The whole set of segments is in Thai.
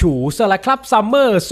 ฉูสละครับซัมเมอร์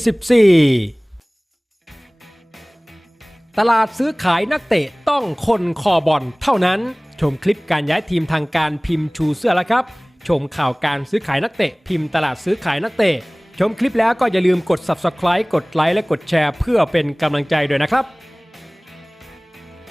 2024ตลาดซื้อขายนักเตะต้องคนคอบอลเท่านั้น ชมคลิปการย้ายทีมทางการพิมพ์ชูเสื้อแล้วครับ ชมข่าวการซื้อขายนักเตะพิมพ์ตลาดซื้อขายนักเตะ ชมคลิปแล้วก็อย่าลืมกด subscribe กดไลค์และกดแชร์เพื่อเป็นกำลังใจด้วยนะครับ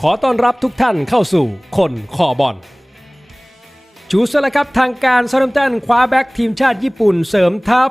ขอต้อนรับทุกท่านเข้าสู่คนคอบอล ชูสละครับทางการซาดัมตันคว้าแบ็กทีมชาติญี่ปุ่นเสริมทัพ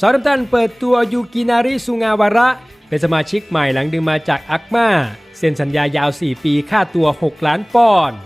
ซาดัมตันเปิดตัวยูกินาริซุงาวาระ เป็นสมาชิกใหม่หลังดึงมาจากอักมาเซ็นสัญญายาว 4 ปีค่าตัว 6 ล้านปอนด์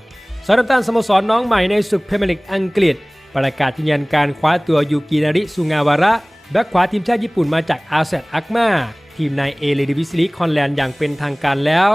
ซาดัมตันสโมสรน้องใหม่ในศึกพรเมียร์ลีกอังกฤษ ประกาศยืนยันการคว้าตัวยูกินาริซุงาวาระแบ็กขวาทีมชาติญี่ปุ่นมาจากอาเซตอักมาทีมในเอเลดิวิสลีคอนแลนด์อย่างเป็นทางการแล้ว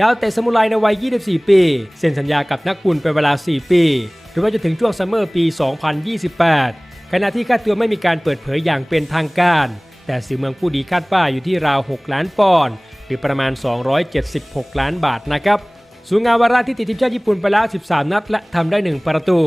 ดาวเตะสมุไรในวัย 24 ปี เซ็นสัญญากับนักบุญเป็นเวลา 4 ปี หรือว่าจะถึงช่วงซัมเมอร์ปี 2028 ขณะที่ค่าตัวไม่มีการเปิดเผยอย่างเป็นทางการ แต่สื่อเมืองผู้ดีคาดว่าอยู่ที่ราว 6 ล้านปอนด์หรือประมาณ 276 ล้านบาทนะครับสุงาวาระที่ติดทีมชาติญี่ปุ่นไปแล้ว 13 นัด และทำได้ 1 ประตู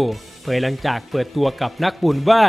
เผยหลังจากเปิดตัวกับนักบุญว่า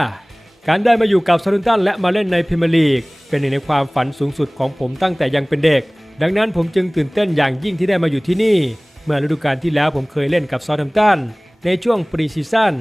การได้มาอยู่กับซารุนตันและมาเล่นในพรีเมียร์ลีก เป็นหนึ่งในความฝันสูงสุดของผมตั้งแต่ยังเป็นเด็ก ดังนั้นผมจึงตื่นเต้นอย่างยิ่งที่ได้มาอยู่ที่นี่ เมื่อฤดูกาลที่แล้วผมเคยเล่นกับซาร์ทัมตันในช่วงปรีซีซั่น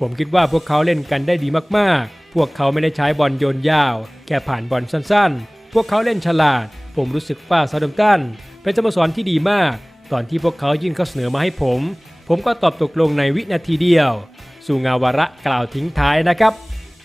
ผมคิดว่าพวกเขาเล่นกันได้ดีมากๆ พวกเขาไม่ได้ใช้บอลโยนยาว แค่ผ่านบอลสั้นๆ พวกเขาเล่นฉลาด ผมรู้สึกว่าซาร์ทัมตันเป็นสโมสรที่ดีมาก ตอนที่พวกเขายื่นข้อเสนอมาให้ผม ผมก็ตอบตกลงในวินาทีเดียวสุงาวาระกล่าวทิ้งท้ายนะครับ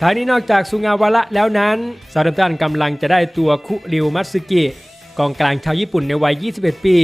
ท้ายนี้นอกจากสุงาวาระแล้วนั้นซาดัมตันกำลังจะได้ตัวคุริวมัตสึกิ กองกลางชาวญี่ปุ่นในวัย 21 ปี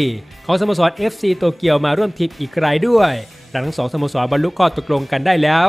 ของสโมสร FC โตเกียวมาร่วมทีมอีกรายด้วย หลังทั้งสองสโมสรบรรลุข้อตกลงกันได้แล้ว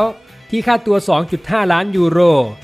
ที่ค่าตัว 2.5 ล้านยูโร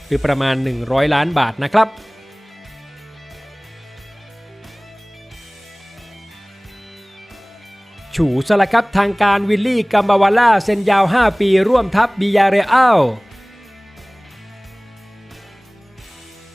หรือประมาณ 100 ล้านบาทนะครับฉูสละครับทางการวิลลี่กัมบาวาล่าเซ็นยาว 5 ปีร่วมทัพบิยาเรอัล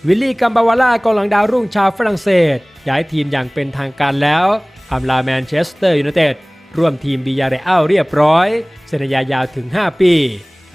วิลลี่กัมบาวาล่ากองหลังดาวรุ่งชาวฝรั่งเศส ย้ายทีมอย่างเป็นทางการแล้วอำลาแมนเชสเตอร์ยูไนเต็ดร่วมทีมบิยาเรอัลเรียบร้อยสัญญายาวถึง 5 ปี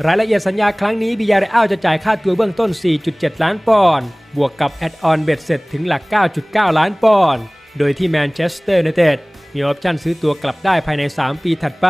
รายละเอียดสัญญาครั้งนี้บิยาเรอัลจะจ่ายค่าตัวเบื้องต้น 4.7 ล้านปอนด์บวกกับแอดออนเบ็ดเสร็จถึงหลัก 9.9 ล้านปอนด์โดยที่แมนเชสเตอร์ยูไนเต็ดมีออปชั่นซื้อตัวกลับได้ภายใน 3 ปีถัดไป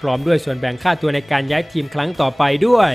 พร้อมด้วยส่วนแบ่งค่าตัวในการย้ายทีมครั้งต่อไปด้วย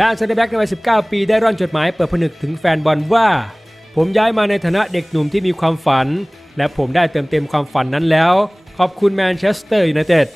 ด้านเซนเตอร์แบ็กในวัย 19 ปีได้ร่อนจดหมายเปิดผนึกถึงแฟนบอลว่า ผมย้ายมาในฐานะเด็กหนุ่มที่มีความฝัน และผมได้เติมเต็มความฝันนั้นแล้ว ขอบคุณแมนเชสเตอร์ยูไนเต็ด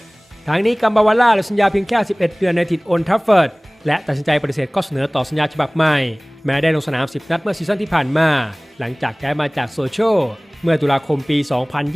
ทางนี้กัมบาวาล่าหลือสัญญาเพียงแค่ 11 เดือนในถิ่นโอนทัฟเฟิร์ดและตัดสินใจปฏิเสธข้อเสนอต่อสัญญาฉบับใหม่ แม้ได้ลงสนาม 10 นัดเมื่อซีซั่นที่ผ่านมา หลังจากย้ายมาจากโซโชเมื่อตุลาคมปี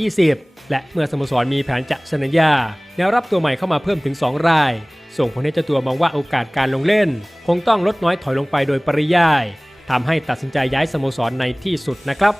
2020 และเมื่อสโมสรมีแผนจะเซ็นสัญญาแนวรับตัวใหม่เข้ามาเพิ่มถึง 2 ราย ส่งผลให้เจ้าตัวมองว่าโอกาสการลงเล่น คงต้องลดน้อยถอยลงไปโดยปริยายทำให้ตัดสินใจย้ายสโมสรในที่สุดนะครับ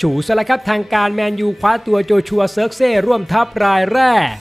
ฉูสละครับทางการแมนยูคว้าตัวโจชัวเซิร์กเซ่ร่วมทัพรายแรก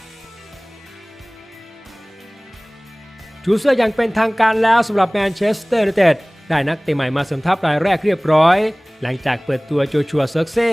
ชูเสื้ออย่างเป็นทางการแล้วสำหรับแมนเชสเตอร์ยูไนเต็ดได้นักเตะใหม่มาเสริมทัพรายแรกเรียบร้อย หลังจากเปิดตัวโจชัวเซิร์กเซ่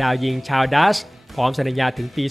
ดาวยิงชาวดัชพร้อมสัญญาถึงปี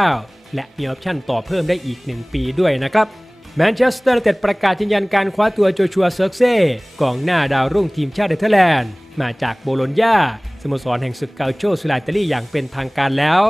2029 และมีออปชั่นต่อเพิ่มได้อีก 1 ปีด้วยนะครับแมนเชสเตอร์เต็ดประกาศยืนยันการคว้าตัวโจชัวเซิร์กเซ่กองหน้าดาวรุ่งทีมชาติเนเธอร์แลนด์ มาจากโบโลญญาสโมสรแห่งศึกเกาโชสุลาอิตาลีอย่างเป็นทางการแล้ว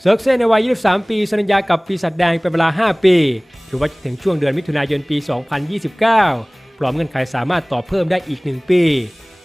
เซิร์กเซ่ในวัย 23 ปีสัญญากับปีศาจแดงเป็นเวลา 5 ปีหรือว่าจะถึงช่วงเดือนมิถุนายนปี 2029 พร้อมเงื่อนไขสามารถต่อเพิ่มได้อีก 1 ปี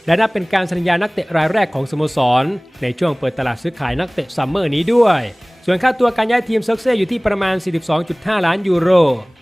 และนับเป็นการสัญญานักเตะรายแรกของสโมสร ในช่วงเปิดตลาดซื้อขายนักเตะซัมเมอร์นี้ด้วย ส่วนค่าตัวการย้ายทีมเซิร์กเซ่อยู่ที่ประมาณ 42.5 ล้านยูโร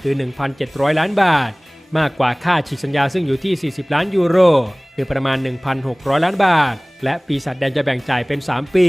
หรือ 1,700 ล้านบาท มากกว่าค่าฉีกสัญญาซึ่งอยู่ที่ 40 ล้านยูโรหรือประมาณ 1,600 ล้านบาท และปีศาจแดนจะแบ่งจ่ายเป็น 3 ปี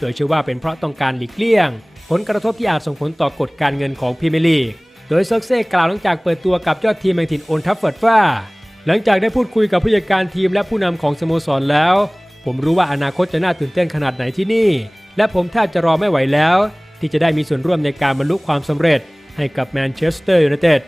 โดยเชื่อว่าเป็นเพราะต้องการหลีกเลี่ยง ผลกระทบที่อาจส่งผลต่อกฎการเงินของพรีเมียร์ลีก โดยเซิร์กเซ่กล่าวหลังจากเปิดตัวกับยอดทีมแห่งถิ่นโอนทัฟเฟิร์ดว่า หลังจากได้พูดคุยกับผู้จัดการทีมและผู้นำของสโมสรแล้ว ผมรู้ว่าอนาคตจะน่าตื่นเต้นขนาดไหนที่นี่ และผมแทบจะรอไม่ไหวแล้ว ที่จะได้มีส่วนร่วมในการบรรลุความสำเร็จ ให้กับแมนเชสเตอร์ยูไนเต็ด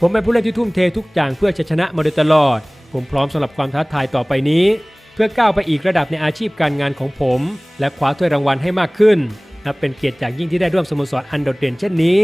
ผมเป็นผู้เล่นที่ทุ่มเททุกอย่างเพื่อชชนะมาโดยตลอด ผมพร้อมสำหรับความท้าทายต่อไปนี้ เพื่อก้าวไปอีกระดับในอาชีพการงานของผม และคว้าถ้วยรางวัลให้มากขึ้นนับเป็นเกียรติอย่างยิ่งที่ได้ร่วมสโมสรอันโดดเด่นเช่นนี้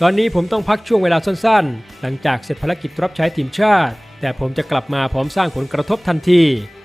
ตอนนี้ผมต้องพักช่วงเวลาสั้นๆ หลังจากเสร็จภารกิจรับใช้ทีมชาติ แต่ผมจะกลับมาพร้อมสร้างผลกระทบทันที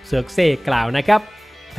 เซิร์กเซ่กล่าวนะครับ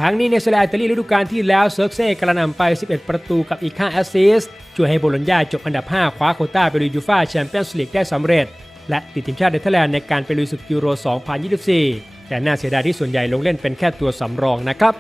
ทั้งนี้ในเซเรียอิตาลีฤดูกาลที่แล้วเซิร์กเซ่กระนำไป 11 ประตูกับอีก 5 แอสซิสต์ช่วยให้โบโลญญาจบอันดับ 5 คว้าโคต้าไปลุยยูฟ่าแชมเปี้ยนส์ลีกได้สำเร็จ และติดทีมชาติเนเธอร์แลนด์ในการไปลุยศึกยูโร 2024 แต่น่าเสียดายที่ส่วนใหญ่ลงเล่นเป็นแค่ตัวสำรองนะครับ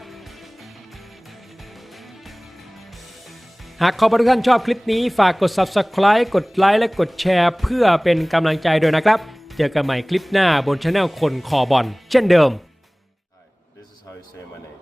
หากขอบทุกท่านชอบคลิปนี้ฝากกด subscribe กดไลค์และกดแชร์ เพื่อเป็นกำลังใจด้วยนะครับ เจอกันใหม่คลิปหน้าบนช anel คนคอบอลเช่นเดิม Hi, this is how you say my name.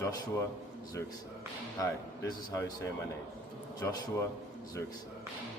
Joshua Zirks. Hi, this is how you say my name. Joshua Zirks.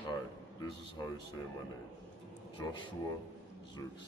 Hi, this is how you say my name. Joshua Zirks.